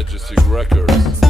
Majestic Records.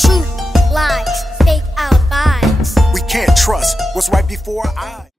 Truth, lies, fake alibis. We can't trust what's right before our eyes.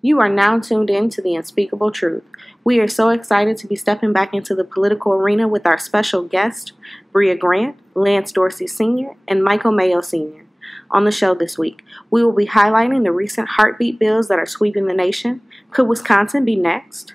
You are now tuned in to the unspeakable truth. We are so excited to be stepping back into the political arena with our special guest, Bria Grant, Lance Dorsey Sr., and Michael Mayo Sr. On the show this week, we will be highlighting the recent heartbeat bills that are sweeping the nation. Could Wisconsin be next?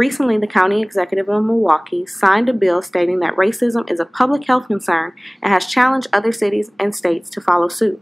Recently, the county executive of Milwaukee signed a bill stating that racism is a public health concern and has challenged other cities and states to follow suit.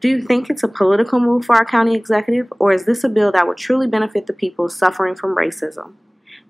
Do you think it's a political move for our county executive, or is this a bill that would truly benefit the people suffering from racism?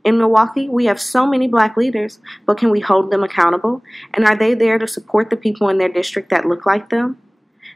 In Milwaukee, we have so many black leaders, but can we hold them accountable? And are they there to support the people in their district that look like them?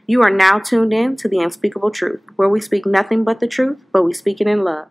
You are now tuned in to The Unspeakable Truth, where we speak nothing but the truth, but we speak it in love.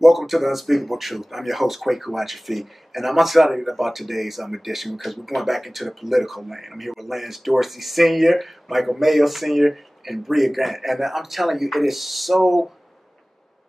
Welcome to the Unspeakable Truth. I'm your host, Kwaku Achafi, and I'm excited about today's um, edition because we're going back into the political lane. I'm here with Lance Dorsey Sr., Michael Mayo Sr., and Bria Grant. And I'm telling you, it is so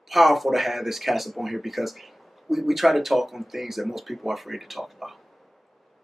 powerful to have this cast up on here because we, we try to talk on things that most people are afraid to talk about.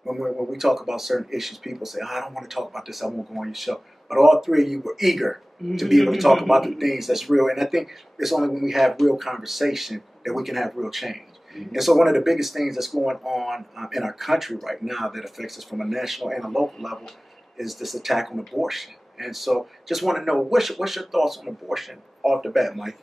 When, we when we talk about certain issues, people say, oh, I don't want to talk about this, I won't go on your show. But all three of you were eager to be able to talk about the things that's real. And I think it's only when we have real conversation that we can have real change. And so, one of the biggest things that's going on um, in our country right now that affects us from a national and a local level is this attack on abortion. And so, just want to know what's your, what's your thoughts on abortion off the bat, Mike?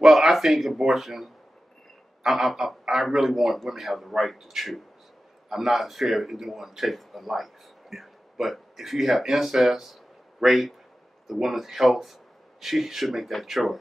Well, I think abortion. I, I, I really want women to have the right to choose. I'm not fair if to take a life. Yeah. But if you have incest, rape, the woman's health, she should make that choice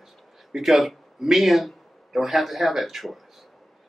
because men don't have to have that choice.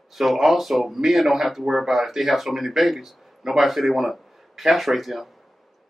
So also, men don't have to worry about if they have so many babies. Nobody said they want to castrate them.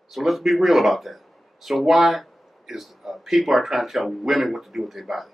So let's be real about that. So why is uh, people are trying to tell women what to do with their body?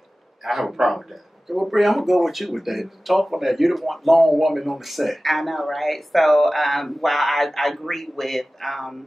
I have a problem with that. Okay, well, Bria, I'm gonna go with you with that. Talk on that. You're the one lone woman on the set. I know, right? So um, while I, I agree with um,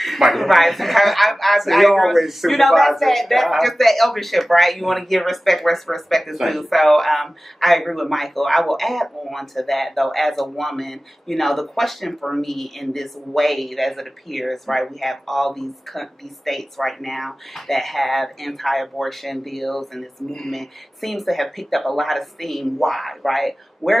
super, Michael. supervisor, I, I, I, So I you agree- always you know that's that that's Uh-huh. just that eldership, right? You want to give respect where respect is Thank due. So um, I agree with Michael. I will add on to that though. As a woman, you know, the question for me in this wave, as it appears, right? We have all these co- these states right now that have anti-abortion bills, and this movement seems to have picked up a lot of steam. Why, right? Where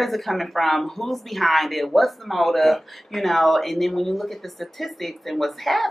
is it coming from? Who's behind it? What's the motive? You know, and then when you look at the statistics and what's happening,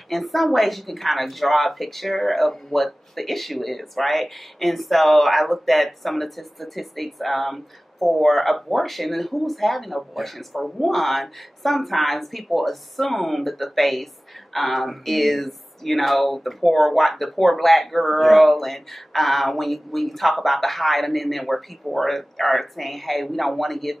in some ways you can kind of draw a picture of what the issue is, right? And so I looked at some of the t- statistics um, for abortion and who's having abortions. For one, sometimes people assume that the face um, Mhm. is you know the poor white the poor black girl and uh, when you when you talk about the Hyde amendment where people are, are saying hey we don't want to give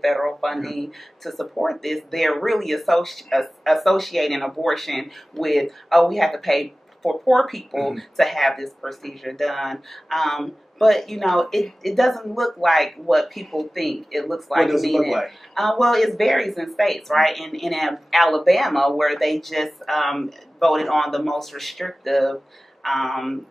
federal funding to support this they're really associ- associating abortion with oh we have to pay for poor people Mhm. to have this procedure done um, but you know it, it doesn't look like what people think it looks like what does it look like? Uh, well, it varies in states, right? In in Alabama, where they just um, voted on the most restrictive um,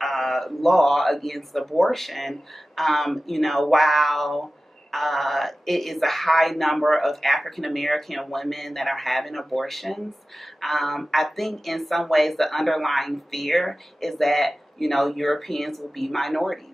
uh, law against abortion, um, you know, while uh, it is a high number of African American women that are having abortions, um, I think in some ways the underlying fear is that you know Europeans will be minorities.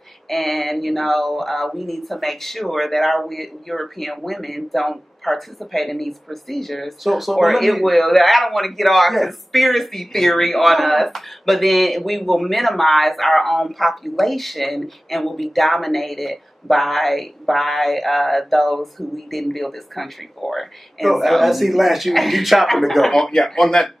And you know, uh, we need to make sure that our European women don't participate in these procedures, So, so or me- it will. I don't want to get all Yeah. conspiracy theory on us, but then we will minimize our own population and will be dominated by by uh, those who we didn't build this country for. And So, so, I see Last you you chopping the go. on, yeah, on that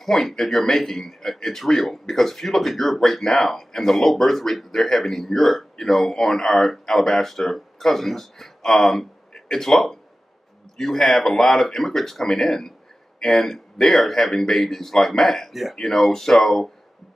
point that you're making, uh, it's real because if you look at Europe right now and the low birth rate that they're having in Europe, you know, on our alabaster cousins, um, it's low. You have a lot of immigrants coming in, and they are having babies like mad. Yeah. you know, so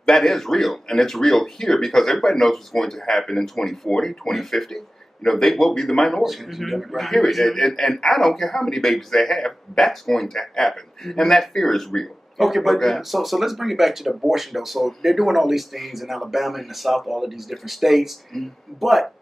that is real, and it's real here because everybody knows what's going to happen in 2040, 2050. You know, they will be the minority. Mhm. Period. And, and, and I don't care how many babies they have, that's going to happen. And that fear is real. Okay, but Okay. so so let's bring it back to the abortion though. So they're doing all these things in Alabama, in the South, all of these different states, Mhm. but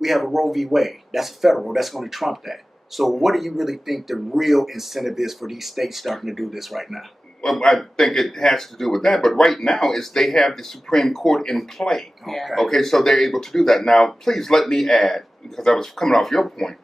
we have a Roe v. Wade. That's federal. That's going to trump that. So, what do you really think the real incentive is for these states starting to do this right now? Well, I think it has to do with that, but right now is they have the Supreme Court in play. Yeah. Okay, so they're able to do that. Now, please let me add, because I was coming off your point,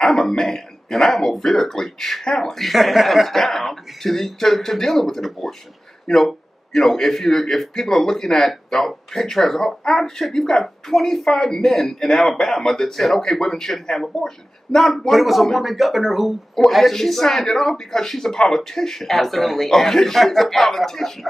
I'm a man, and I'm overtly challenged when it comes down to, the, to, to dealing with an abortion. You know, you know, if you if people are looking at the picture as a whole, ah, shit, you've got 25 men in Alabama that said, okay, women shouldn't have abortion. Not one But it was woman. a woman governor who Well, and actually she signed it off because she's a politician. Absolutely. Okay, she's a politician.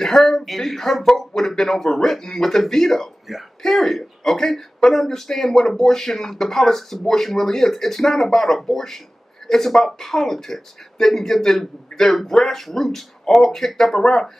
Her her vote would have been overwritten with a veto. Yeah. Period. Okay, but understand what abortion, the politics of abortion really is. It's not about abortion. It's about politics. They can get their their grassroots all kicked up around.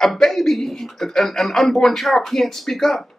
A baby, an, an unborn child can't speak up.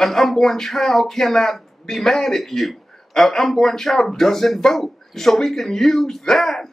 An unborn child cannot be mad at you. An unborn child doesn't vote. So we can use that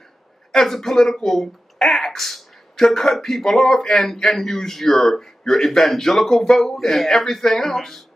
as a political axe to cut people off and, and use your your evangelical vote and Yeah. everything mm-hmm. else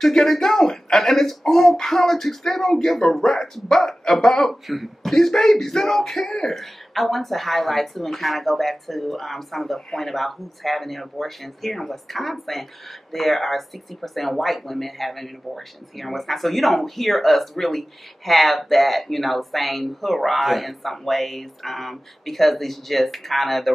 to get it going. And, and it's all politics. They don't give a rat's butt about these babies. They don't care. I want to highlight too and kind of go back to um, some of the point about who's having their abortions. Here in Wisconsin, there are 60% white women having abortions here in Wisconsin. So you don't hear us really have that, you know, saying hurrah Yeah. in some ways um, because it's just kind of the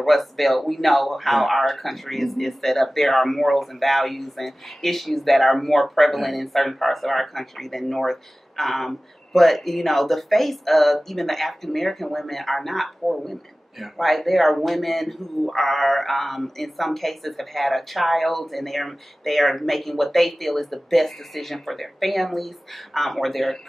Rust Belt. We know how Yeah. our country is, is set up. There are morals and values and issues that are more prevalent in certain parts of our country than North. Um, but you know, the face of even the African American women are not poor women. Yeah. Right, there are women who are, um, in some cases, have had a child, and they are they are making what they feel is the best decision for their families um, or their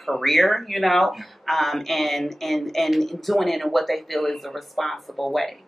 career. You know, um, and and and doing it in what they feel is a responsible way.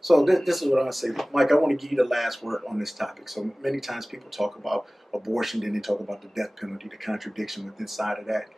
So this, this is what I'm gonna say, Mike. I want to give you the last word on this topic. So many times people talk about abortion, then they talk about the death penalty, the contradiction within inside of that.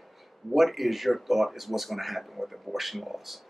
What is your thought? Is what's going to happen with abortion laws?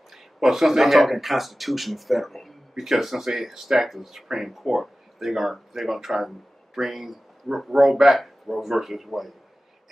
Well, since they I'm have, talking constitutional, federal. because since they stacked the Supreme Court, they're gonna they're gonna try and bring roll back Roe versus Wade,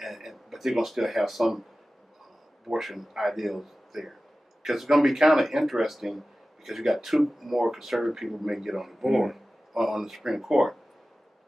and, and but they're gonna still have some uh, abortion ideals there, because it's gonna be kind of interesting because you got two more conservative people may get on the board on, on the Supreme Court.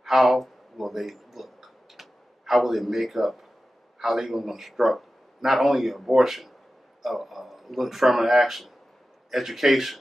How will they look? How will they make up? How they gonna construct not only abortion, uh, uh, look affirmative action, education.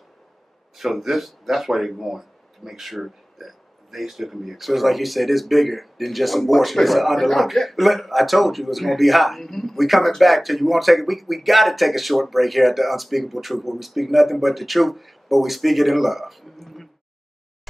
So this that's why they're going to make sure that they still can be. So it's like you said, it's bigger than just Well, abortion. It's an underlying. Okay. Look, I told you it's going to be hot. Mhm. We coming back to you. We Want to take it? We we got to take a short break here at the Unspeakable Truth, where we speak nothing but the truth, but we speak it in love.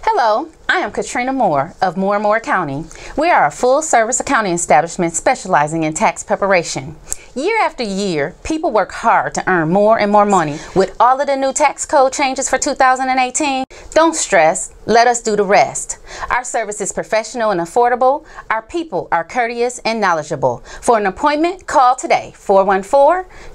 Hello, I am Katrina Moore of Moore and Moore Accounting. We are a full service accounting establishment specializing in tax preparation. Year after year, people work hard to earn more and more money. With all of the new tax code changes for 2018, don't stress, let us do the rest. Our service is professional and affordable. Our people are courteous and knowledgeable. For an appointment, call today 414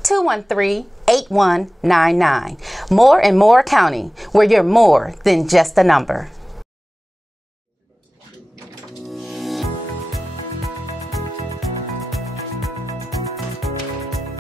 213 8199. Moore and Moore Accounting, where you're more than just a number.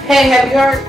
Hey, have you heard?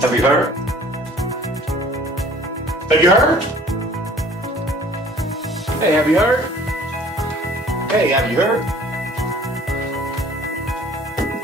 Have you heard? Have you heard? Hey, have you heard? Hey, have you heard?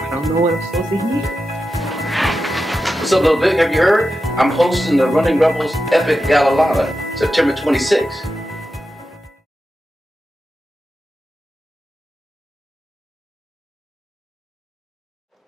I don't know what I'm supposed to hear. What's up, Lil Vic? Have you heard? I'm hosting the Running Rebels Epic Galalala, September 26th.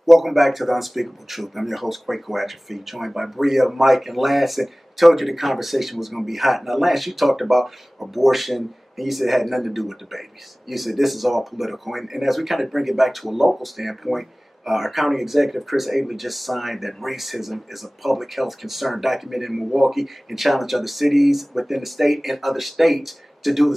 Welcome back to the Unspeakable Truth. I'm your host, Quaco Atrophy, joined by Bria, Mike, and Lance. And told you the conversation was going to be hot. Now, Lance, you talked about abortion, and you said it had nothing to do with the babies. You said this is all political. And, and as we kind of bring it back to a local standpoint, uh, our county executive, Chris Abele, just signed that racism is a public health concern documented in Milwaukee and challenged other cities within the state and other states to do the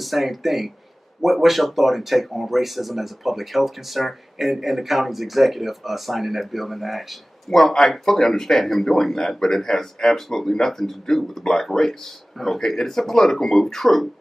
same thing. What, what's your thought and take on racism as a public health concern and, and the county's executive uh, signing that bill into action? Well, I fully understand him doing that, but it has absolutely nothing to do with the black race. Okay, it's a political move, true,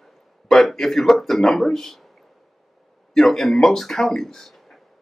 but if you look at the numbers, you know, in most counties,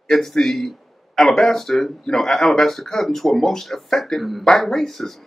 it's the Alabaster, you know, Alabaster cousins who are most affected Mhm. by racism.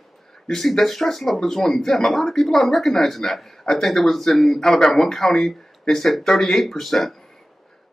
You see, that stress level is on them. A lot of people aren't recognizing that. I think there was in Alabama, one county, they said 38%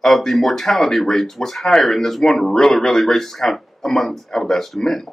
of the mortality rates was higher in this one really, really racist county among Alabaster men.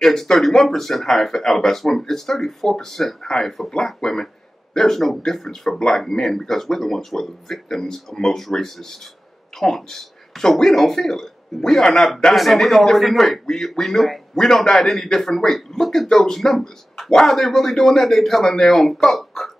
It's 31% higher for Alabaster women. It's 34% higher for black women. There's no difference for black men because we're the ones who are the victims of most racist taunts. So we don't feel it. We are not dying It's in something any different knew. way. We, we knew Right. we don't die at any different rate. Look at those numbers. Why are they really doing that? They're telling their own folk,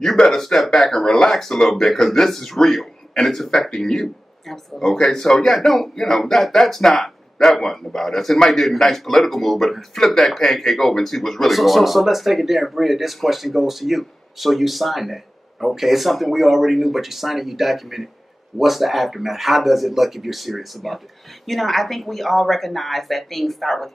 you better step back and relax a little bit because this is real and it's affecting you. Absolutely. Okay, so yeah, don't you know that that's not that wasn't about us. It might be a nice political move, but flip that pancake over and see what's really so, going so, on. so let's take it there, Bria. This question goes to you. So you signed that. Okay, it's something we already knew, but you signed it, you documented. It. What's the aftermath? How does it look if you're serious about it? You know, I think we all recognize that things start with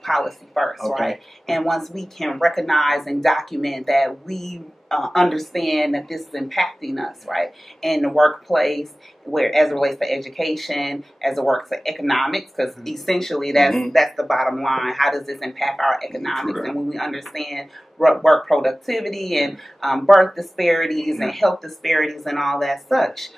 policy first, Okay. right? And once we can recognize and document that we uh, understand that this is impacting us, right, in the workplace, where as it relates to education, as it works to economics, because Mhm. essentially that's Mhm. that's the bottom line. How does this impact our economics? Correct. And when we understand work productivity and um, birth disparities and health disparities and all that such,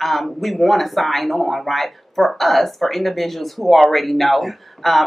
um, we want to sign on, right? For us, for individuals who already know, um,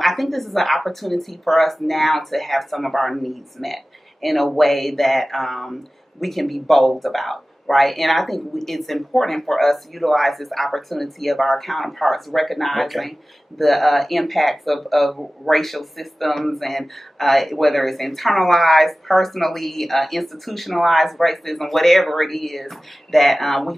I think this is an opportunity for us now to have some of our needs met in a way that um, we can be bold about. Right, and I think we, it's important for us to utilize this opportunity of our counterparts recognizing the uh, impacts of, of racial systems and uh, whether it's internalized, personally, uh, institutionalized racism, whatever it is, that um, we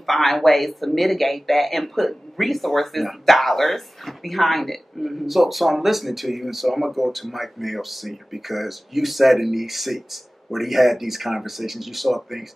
find ways to mitigate that and put resources, Yeah. dollars behind it. Mhm. So, so I'm listening to you, and so I'm gonna go to Mike Mayo Sr. because you sat in these seats where he had these conversations. You saw things.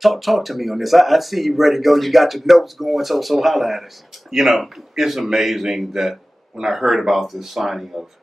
Talk, talk to me on this. I, I see you ready to go. You got your notes going. So, so holla at us. You know, it's amazing that when I heard about this signing of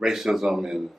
racism in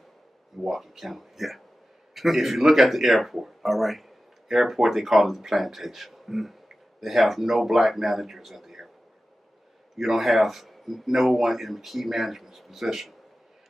Milwaukee County. Yeah. if you look at the airport, All right. airport they call it the plantation. Mm. They have no black managers at the airport. You don't have no one in key management position.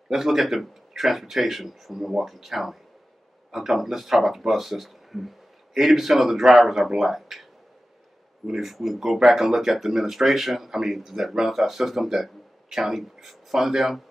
Let's look at the transportation from Milwaukee County. I'm talking, let's talk about the bus system. Mm. Eighty percent of the drivers are black. When if we go back and look at the administration, I mean that runs our system that county funds them,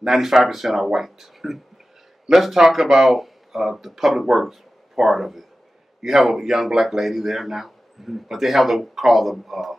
ninety-five percent are white. let's talk about uh, the public works part of it. You have a young black lady there now, Mhm. but they have the call the uh,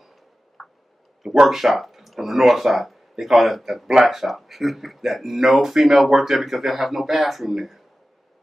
the workshop on the north side. They call it the black shop. that no female work there because they'll have no bathroom there,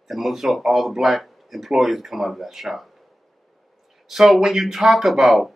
and most of all the black employees come out of that shop. So when you talk about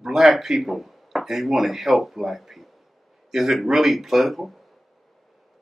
black people and you want to help black people, is it really political?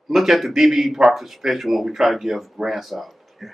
Look at the DBE participation when we try to give grants out. Yeah.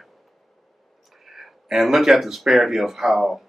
And look at the disparity of how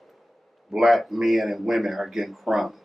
black men and women are getting crumbs.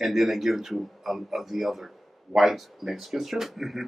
And then they give it to um, of the other whites, Mexicans too. hmm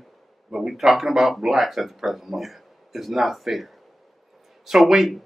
But we're talking about blacks at the present moment. It's not fair. So when,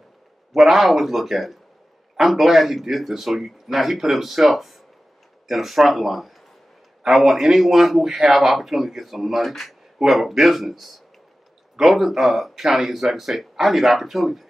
what I always look at it, I'm glad he did this. So you, now he put himself in the front line. I want anyone who have opportunity to get some money, who have a business, go to uh, county executive and say, I need opportunity.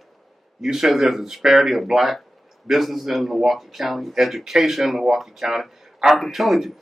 You said there's a disparity of black businesses in Milwaukee County, education in Milwaukee County, opportunities.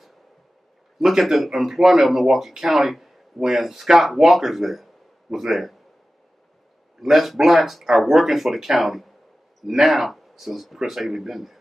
Look at the employment of Milwaukee County when Scott Walker's there was there. Less blacks are working for the county now since Chris Abele been there.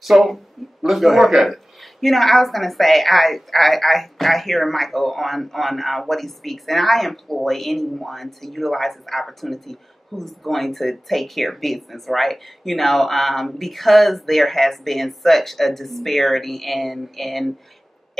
So let's Go work ahead. at it. You know, I was going to say, I, I, I, I hear Michael on, on uh, what he speaks, and I employ anyone to utilize this opportunity who's going to take care of business, right? You know, um, because there has been such a disparity in, in,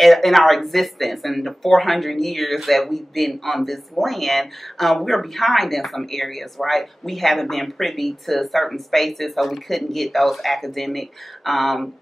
in our existence and the 400 years that we've been on this land, um, we're behind in some areas, right? We haven't been privy to certain spaces, so we couldn't get those academic um,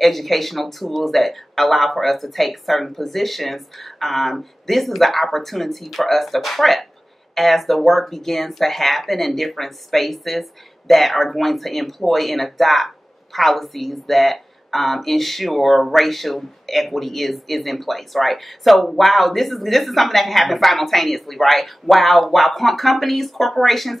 educational tools that allow for us to take certain positions. Um, this is an opportunity for us to prep as the work begins to happen in different spaces that are going to employ and adopt policies that um, ensure racial equity is is in place, right? So while this is this is something that can happen simultaneously, right? While while co- companies, corporations,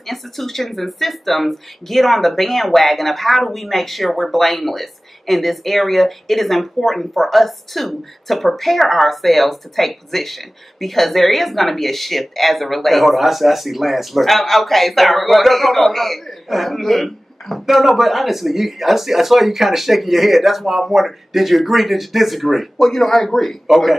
institutions, and systems get on the bandwagon of how do we make sure we're blameless in this area, it is important for us too to prepare ourselves to take position because there is going to be a shift as it relates. Hey, hold on, I see, I see Lance looking. Oh, okay, sorry. No, Go no, ahead. no, Go ahead. no. Mhm. No, no, but honestly, you, I see. I saw you kind of shaking your head. That's why I'm wondering: Did you agree? Did you disagree? Well, you know, I agree. Okay. uh,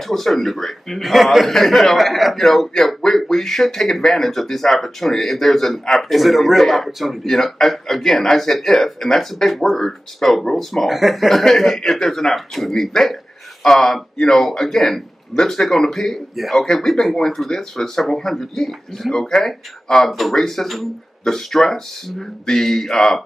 to a certain degree. Uh, you know, you know, yeah, we, we should take advantage of this opportunity if there's an opportunity. Is it a real there. opportunity? You know, I, again, I said if, and that's a big word, spelled real small. if there's an opportunity there, uh, you know, again, lipstick on the pig. Yeah. Okay, we've been going through this for several hundred years. Mhm. Okay, uh, the racism, the stress, Mhm. the uh,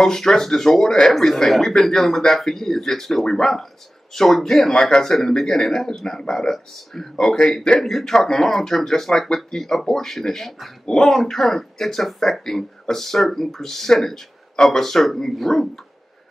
post-stress disorder, everything. We've been dealing with that for years. Yet still, we rise. So again, like I said in the beginning, that is not about us. Okay, then you're talking long term, just like with the abortion issue. Long term, it's affecting a certain percentage of a certain group.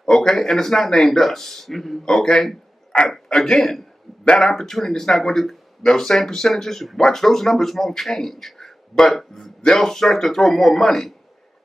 Okay, and it's not named us. Mhm. Okay, I, again, that opportunity is not going to those same percentages. Watch those numbers won't change, but they'll start to throw more money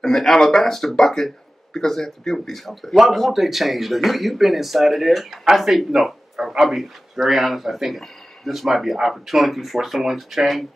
in the alabaster bucket because they have to deal with these health issues. Why won't they change though? You you've been inside of there. I think no. I'll- I'll be very honest. I think this might be an opportunity for someone to change.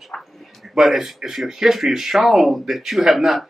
But if if your history has shown that you have not,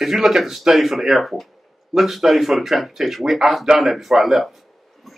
if you look at the study for the airport, look study for the transportation. We I've done that before I left,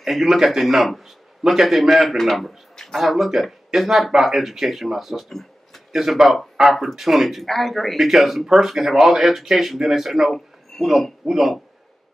and you look at their numbers, look at their management numbers. I have looked at. It. It's not about education, my system. It's about opportunity. I agree. Because the person can have all the education, then they say, no, we're gonna we're gonna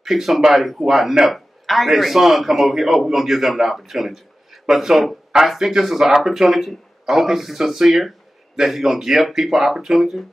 pick somebody who I know. I Their agree. son come over here, oh, we're gonna give them the opportunity. But so I think this is an opportunity. I hope he's sincere that he's gonna give people opportunity,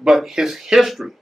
but his history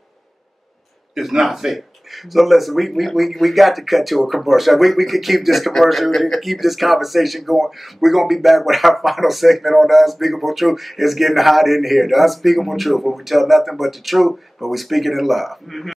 is not there. So listen, we, we, we, we got to cut to a commercial. We, we could keep this commercial, we can keep this conversation going. We're gonna be back with our final segment on the unspeakable truth. It's getting hot in here. The unspeakable mm-hmm. truth, where we tell nothing but the truth, but we speak it in love. Mm-hmm.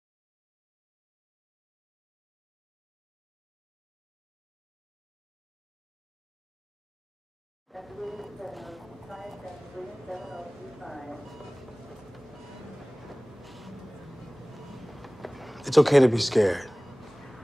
It's okay to be scared.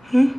Hmm?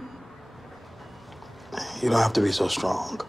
You don't have to be so strong.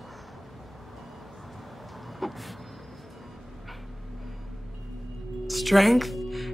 Strength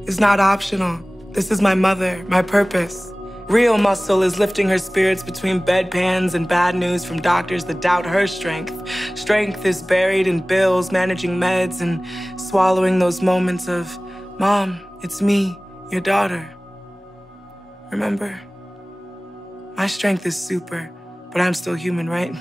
is not optional. This is my mother, my purpose. Real muscle is lifting her spirits between bedpans and bad news from doctors that doubt her strength. Strength is buried in bills, managing meds, and swallowing those moments of, Mom, it's me, your daughter. Remember? My strength is super, but I'm still human, right?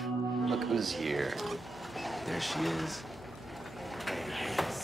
Look who's here. There she is.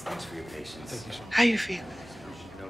Thanks for your patience. How you feel?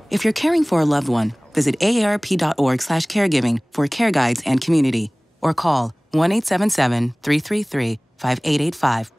If you're caring for a loved one, visit aarp.org slash caregiving for care guides and community, or call 1-877-333-5885.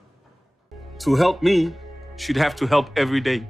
To help me, she'd have to help every day.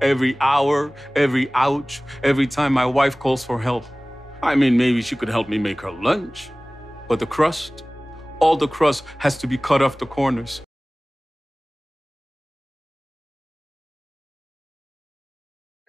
Every hour, every ouch, every time my wife calls for help. I mean, maybe she could help me make her lunch. But the crust, all the crust has to be cut off the corners.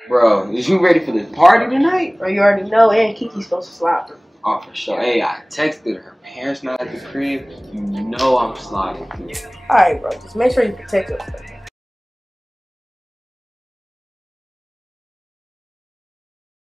Bro, is you ready for this party tonight? Bro, you already know, and Kiki's supposed to slide through. Oh, for sure. Hey, I texted her parents not at the crib. You know I'm sliding through. Alright, bro, just make sure you protect us.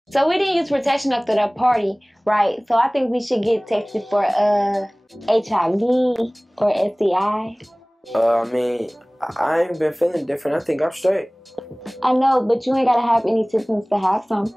So we didn't use protection after that party, right? So I think we should get tested for uh HIV or STI. Uh, I mean, I I ain't been feeling different. I think I'm straight. I know, but you ain't gotta have any symptoms to have some.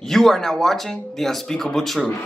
You are now watching The Unspeakable Truth.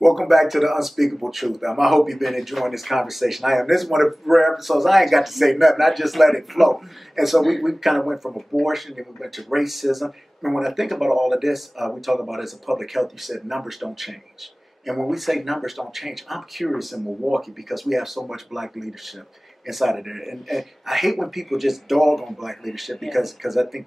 Welcome back to the Unspeakable Truth. Um, I hope you've been enjoying this conversation. I am. This is one of the rare episodes I ain't got to say nothing. I just let it flow. And so we, we kind of went from abortion, then we went to racism. And when I think about all of this, uh, we talk about as a public health, you said numbers don't change. And when we say numbers don't change, I'm curious in Milwaukee because we have so much black leadership inside of there. And, and I hate when people just dog on black leadership because because I think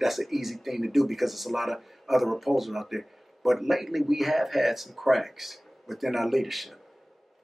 that's an easy thing to do because there's a lot of other opposers out there. But lately, we have had some cracks within our leadership.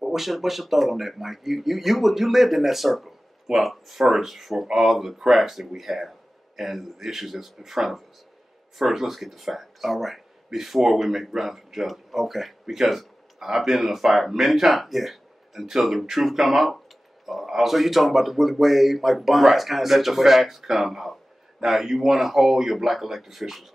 But what's your what's your thought on that, Mike? You you you were- you lived in that circle. Well, first, for all the cracks that we have and the issues that's in front of us, first, let's get the facts. All right. Before we make grounds for judgment. Okay. Because I've been in a fire many times. Yeah. Until the truth come out. Uh, I'll So you're talking about the Willie Wade, Michael Bonds right. kind of Let situation? the facts come out. Now, you want to hold your black elected officials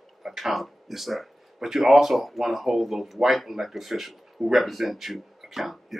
accountable. Yes, sir. But you also want to hold those white elected officials who represent you accountable. Yeah.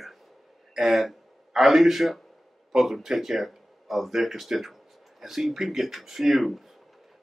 And our leadership supposed to take care of their constituents. And see, people get confused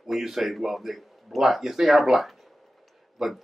when you say, well, they're black. Yes, they are black. But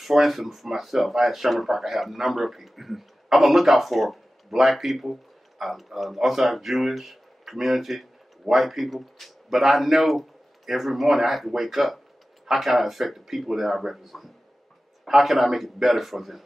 for instance, for myself, I had Sherman Park, I have a number of people. I'm going to look out for black people, uh, uh, Orthodox Jewish community, white people. But I know every morning I have to wake up. How can I affect the people that I represent? How can I make it better for them?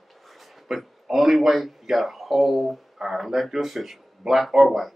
But only way you got to hold our elected officials, black or white,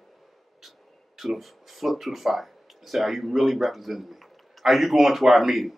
to the foot to the fire and say, "Are you really representing me? Are you going to our meetings?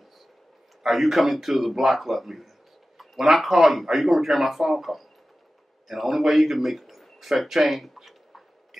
Are you coming to the block club meetings? When I call you, are you going to return my phone call?" And the only way you can make effect change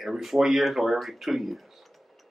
every four years or every two years,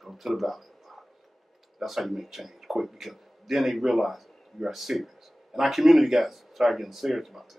go to the ballot box. That's how you make change quick because then they realize you are serious. And our community guys start getting serious about this.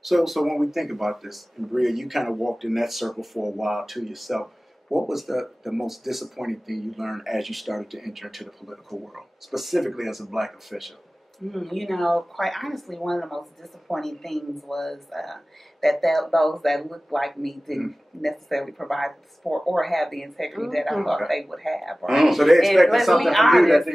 So, so when we think about this, and Bria, you kind of walked in that circle for a while to yourself. What was the, the most disappointing thing you learned as you started to enter into the political world, specifically as a black official? Mm, you know, quite honestly, one of the most disappointing things was uh, that th- those that looked like me didn't necessarily provide the support or have the integrity that I Mm. thought Okay. they would have. Right? So they And expected let's something from you that they're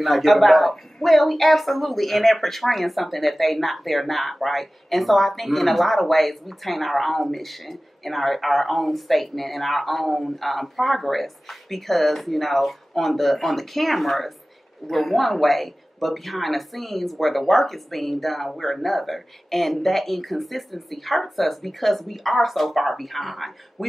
not giving about, back. Well, absolutely, and they're portraying something that they not they're not right. And so I think in a Mm. lot of ways we taint our own mission and our, our own statement and our own um, progress because you know on the on the cameras we're one way but behind the scenes where the work is being done we're another. And that inconsistency hurts us because we are so far behind. We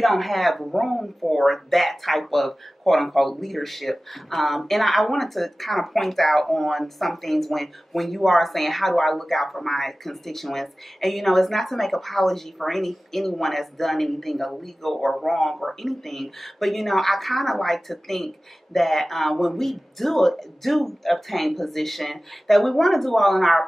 don't have room for that type of quote unquote leadership. Um, and I, I wanted to kind of point out on some things when when you are saying how do i look out for my constituents? And you know it's not to make apology for any anyone that's done anything illegal or wrong or anything but you know i kind of like to think that uh, when we do do obtain position that we want to do all in our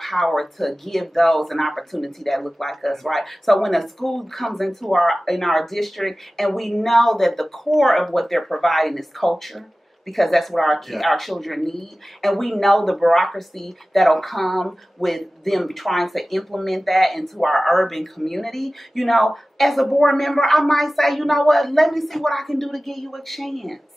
power to give those an opportunity that look like us right? So when a school comes into our in our district and we know that the core of what they're providing is culture because that's what our Yeah. our children need and we know the bureaucracy that'll come with them trying to implement that into our urban community you know as a board member i might say you know what let me see what i can do to give you a chance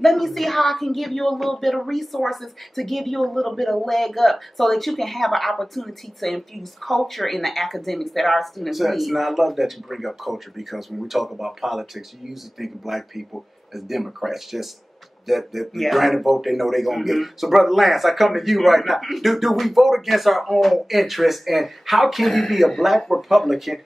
let me see how I can give you a little bit of resources to give you a little bit of leg up so that you can have an opportunity to infuse culture in the academics that our students So, need. now I love that you bring up culture because when we talk about politics, you usually think of black people as Democrats, just that, that the Yeah. granted vote they know they're gonna Mhm. get. So, brother Lance, I come to you right now. Do do we vote against our own interests, and how can you be a black Republican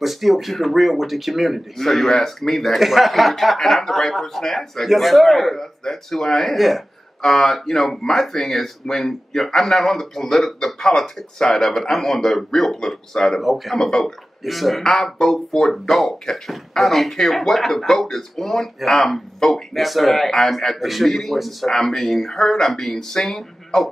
but still keep it real with the community? So you ask me that question, and I'm the right person to answer that Yes, question sir. That's who I am. Yeah. Uh, you know, my thing is when you know I'm not on the political, the politics side of it. I'm on the real political side of it. Okay. I'm a voter. Yes, sir. Mm-hmm. I vote for dog catcher. I don't care what the vote is on. I'm voting. Yes, sir. right. I'm at the Make sure meeting. voice is heard. I'm being heard. I'm being seen. Mm-hmm. Oh,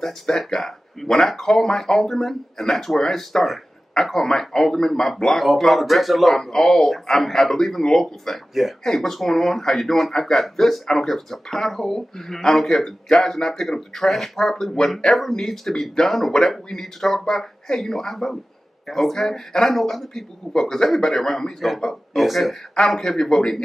that's that guy. Mm-hmm. When I call my alderman, and that's where I started. I call my alderman, my block All club politics rep. local. I'm all. I'm, I believe in the local thing. Yeah. Hey, what's going on? How you doing? I've got this. I don't care if it's a pothole. Mm-hmm. I don't care if the guys are not picking up the trash properly. Whatever needs to be done or whatever we need to talk about. Hey, you know, I vote. Okay, and I know other people who vote because everybody around me is going to vote. Okay, Yes. I don't care if you're voting mm-hmm.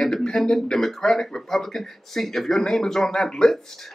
independent, Democratic, Republican. See, if your name is on that list,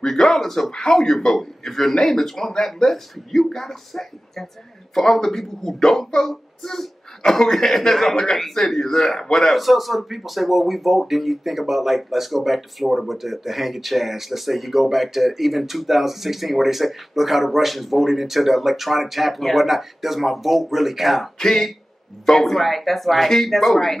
regardless of how you're voting, if your name is on that list, you got to say. That's right. For all the people who don't vote, mm. okay, that's all I got to say to you. Uh, Whatever. So, so the people say, well, we vote. Then you think about like, let's go back to Florida with the, the hanging chads. Let's say you go back to even 2016, where they say, look how the Russians voted into the electronic tampering Yeah. and whatnot. Does my vote really count? Keep voting. That's right. That's right. Keep That's voting, right.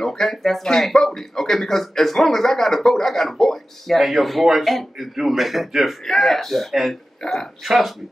okay? That's Keep right. Keep voting, okay? Because as long as I got a vote, I got a voice. Yeah. And your voice And- do make a difference. Yes. Yeah. And uh, trust me,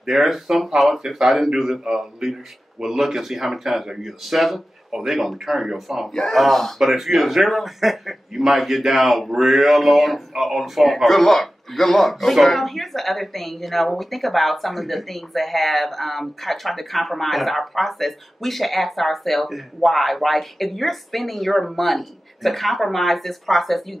There's some politics. I didn't do the uh, leaders will look and see how many times are you a seven, or they're gonna return your phone call. Yes. But if you're a zero, you might get down real low on, uh, on the phone call. Good luck. Good luck. But Okay. you know, here's the other thing. You know, when we think about some of the things that have um, co- tried to compromise Yeah. our process, we should ask ourselves why. Right? If you're spending your money to compromise this process, you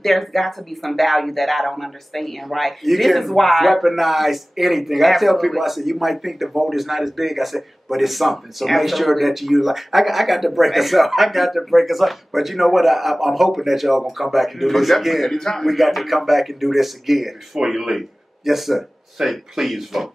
there's got to be some value that I don't understand. Right? You this can is why. weaponize anything. I tell people, I said, you might think the vote is not as big. I said, but it's something. So make sure that you utilize. I, got- I got to break us up. I got to break us up. But you know what? I, I- I'm hoping that y'all gonna come back and do this definitely, again. anytime. We got to come back and do this again. Before you leave, Yes, sir. say please vote.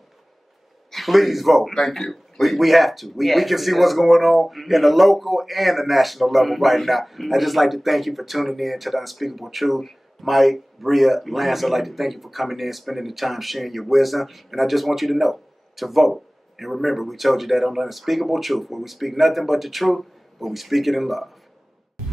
Please vote. Thank you. We, we have to. We, we can we see do. what's going on in the mm-hmm. local and the national level Mm-hmm. right now. I'd mm-hmm. just like to thank you for tuning in to the Unspeakable Truth. Mike, Bria, mm-hmm. Lance, I'd like to thank you for coming in, spending the time sharing your wisdom. And I just want you to know to vote. And remember, we told you that on the Unspeakable Truth, where we speak nothing but the truth, but we speak it in love.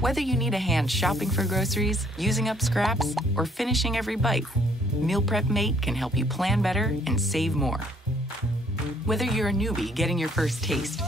Whether you need a hand shopping for groceries, using up scraps, or finishing every bite, Meal Prep Mate can help you plan better and save more. Whether you're a newbie getting your first taste,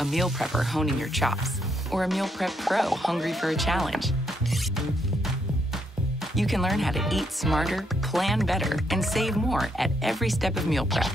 a meal prepper honing your chops, or a meal prep pro hungry for a challenge, you can learn how to eat smarter, plan better, and save more at every step of meal prep.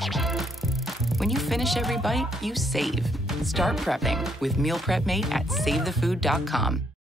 When you finish every bite, you save. Start prepping with Meal Prep Mate at savethefood.com.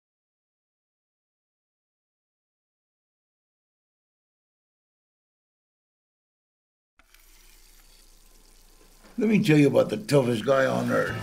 Let me tell you about the toughest guy on earth.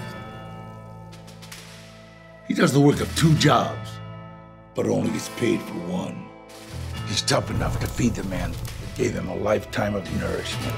He does the work of two jobs, but only gets paid for one. He's tough enough to feed the man that gave him a lifetime of nourishment.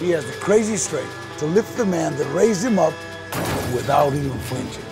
He has the crazy strength to lift the man that raised him up without even flinching.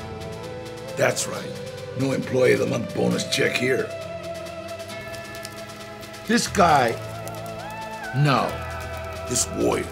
That's right. No employee of the month bonus check here. This guy, no, this warrior,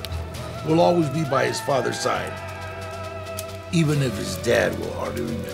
will always be by his father's side, even if his dad will hardly remember.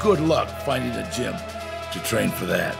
Good luck finding a gym to train for that.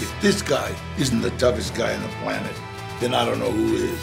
If this guy isn't the toughest guy on the planet, then I don't know who is.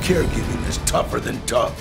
Caregiving is tougher than tough.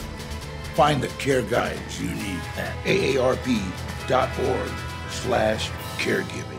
Find the care guides you need at aarp.org slash caregiving.